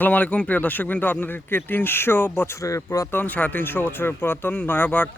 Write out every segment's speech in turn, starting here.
আসসালামু আলাইকুম, প্রিয় দর্শকবৃন্দ। আপনাদেরকে তিনশো বছরের পুরাতন, সাড়ে তিনশো বছরের পুরাতন নয়াবাগ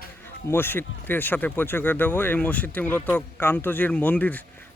মসজিদের সাথে পরিচয় করে দেবো। এই মসজিদটি মূলত কান্তজির মন্দির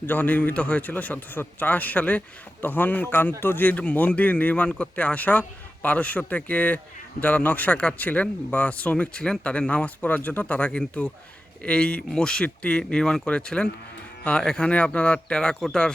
যখন নির্মিত হয়েছিল, সতেরোশো চার সালে, তখন কান্তজির মন্দির নির্মাণ করতে আসা পারস্য থেকে যারা নকশাকার ছিলেন বা শ্রমিক ছিলেন, তাদের নামাজ পড়ার জন্য তারা কিন্তু এই মসজিদটি নির্মাণ করেছিলেন। এখানে আপনারা টেরাকোটার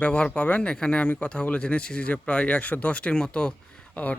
ব্যবহার পাবেন। এখানে আমি কথা বলে জেনেছি যে প্রায় একশো দশটির মতো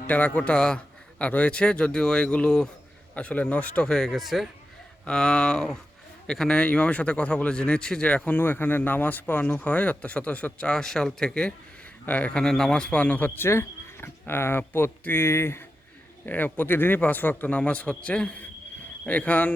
টেরাকোটা রয়েছে। যদিও এগুলো আসলে নষ্ট হয়ে গেছে। এখানে ইমামের সাথে কথা বলে জেনেছি যে এখনও এখানে নামাজ পড়ানো হয়, অর্থাৎ সতেরোশো চার সাল থেকে এখানে নামাজ পড়ানো হচ্ছে। প্রতি প্রতিদিনই পাঁচ ওয়াক্ত নামাজ হচ্ছে। এখান,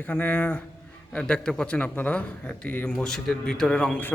এখানে দেখতে পাচ্ছেন আপনারা, এটি মসজিদের ভিতরের অংশ।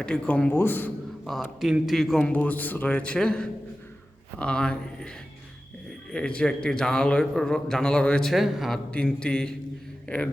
এটি গম্বুজ তিনটি গম্বুজ রয়েছে। এই যে একটি জানালা জানালা রয়েছে, আর তিনটি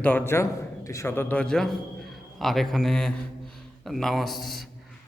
দরজা, একটি সদর দরজা, আর এখানে নামাজ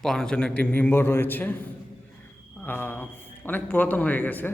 পড়ানোর জন্য একটি মেম্বর রয়েছে। অনেক পুরাতন হয়ে গেছে।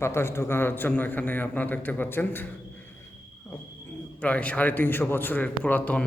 বাতাস ঢোকার জন্য এখানে আপনারা দেখতে পাচ্ছেন, প্রায় সাড়ে তিনশো বছরের পুরাতন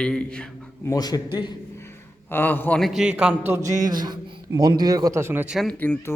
এই মসজিদটি। অনেকেই কান্তজির মন্দিরের কথা শুনেছেন, কিন্তু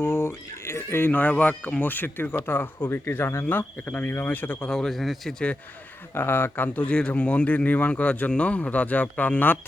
এই নয়াবাগ মসজিদটির কথা খুব একটি জানেন না। এখানে আমি ইমামের সাথে কথা বলে জেনেছি যে কান্তজির মন্দির নির্মাণ করার জন্য রাজা প্রাণনাথ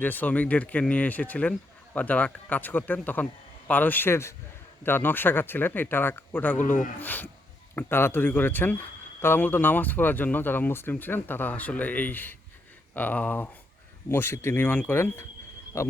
যে শ্রমিকদেরকে নিয়ে এসেছিলেন বা যারা কাজ করতেন, তখন পারস্যের যারা নকশাকার ছিলেন, এই টারাকোটাগুলো তারা তৈরি করেছেন। তারা মূলত নামাজ পড়ার জন্য যারা মুসলিম ছিলেন, তারা আসলে এই মসজিদটি নির্মাণ করেন।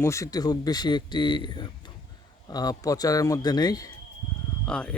মসজিদটি খুব বেশি একটি প্রচারের মধ্যে নেই।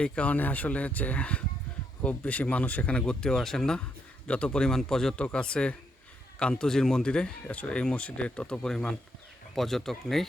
এই কারণে আসলে যে খুব বেশি মানুষ এখানে ঘুরতেও আসেন না। যত পরিমাণ পর্যটক আছে কান্তজির মন্দিরে, আসলে এই মসজিদে তত পরিমাণ পর্যটক নেই।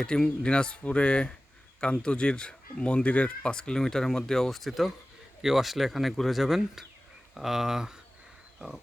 এটি দিনাজপুরে কান্তজির মন্দিরের পাঁচ কিলোমিটারের মধ্যে অবস্থিত। কেউ আসলে এখানে ঘুরে যাবেন।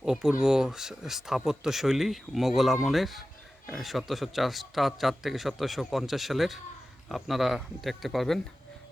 অপূর্ব স- স্থাপত্য শৈলী মোগল আমলের সতেরোশো চারটা, চার থেকে সতেরোশো পঞ্চাশ সালের, আপনারা দেখতে পারবেন।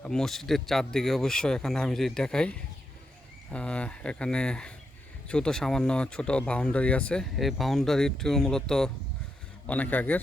মসজিদের চারদিকে অবশ্য এখানে আমি যদি দেখাই এখানে ছোট সামান্য ছোট বাউন্ডারি আছে। এই বাউন্ডারিটিও মূলত অনেক আগের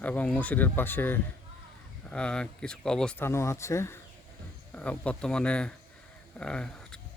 এবং মসজিদের পাশে কিছু অবস্থানও আছে। বর্তমানে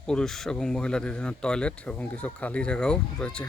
পুরুষ এবং মহিলাদের জন্য টয়লেট এবং কিছু খালি জায়গাও রয়েছে।